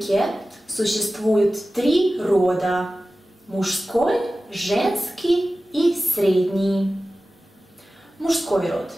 языке существует три рода – мужской, женский и средний. Мужской род.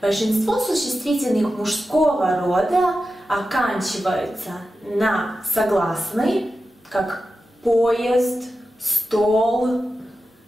Большинство существительных мужского рода оканчиваются на согласный, как поезд, стол,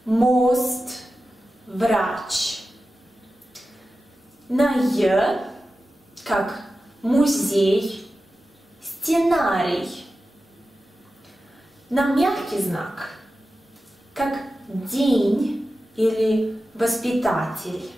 мост, врач. На «е», как музей, сценарий. На мягкий знак, как день или воспитатель.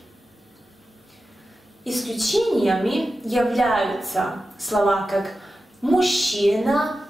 Исключениями являются слова как мужчина,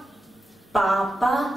папа,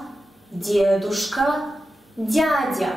дедушка, дядя,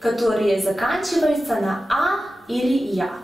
которые заканчиваются на «а» или «я».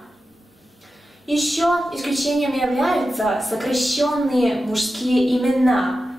Еще исключением являются сокращенные мужские имена.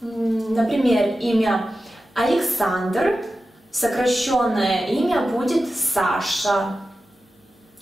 Например, имя Александр, сокращенное имя будет Саша.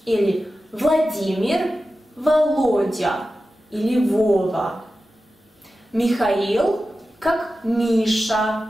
Или Владимир, Володя или Вова. Михаил как Миша.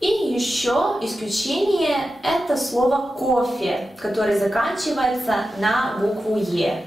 И еще исключение – это слово «кофе», которое заканчивается на букву «е».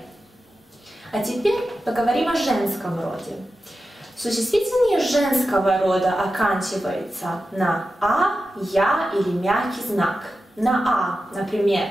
А теперь поговорим о женском роде. Существительные женского рода оканчиваются на «а», «я» или мягкий знак. На «а», например,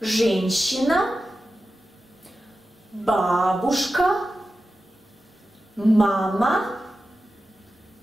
женщина, бабушка, мама,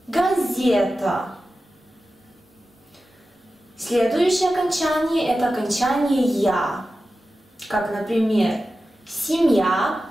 газета. Следующее окончание – это окончание «я», как, например, семья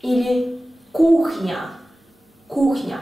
или кухня, кухня.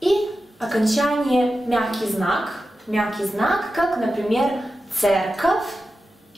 И окончание мягкий знак, мягкий знак, как, например, церковь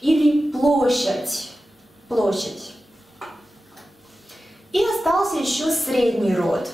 или площадь, площадь. И остался еще средний род.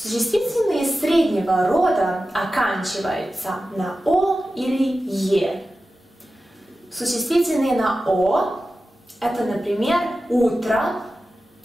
Существительные среднего рода оканчиваются на «о» или «е». Существительные на «о» – это, например, «утро»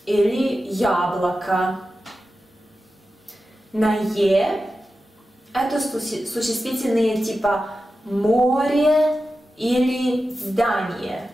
или «яблоко». На «е» – это существительные типа «море», или здание.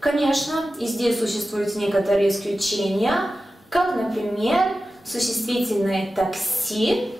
Конечно, и здесь существуют некоторые исключения, как, например, существительное такси,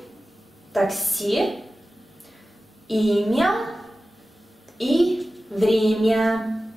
такси, имя и время.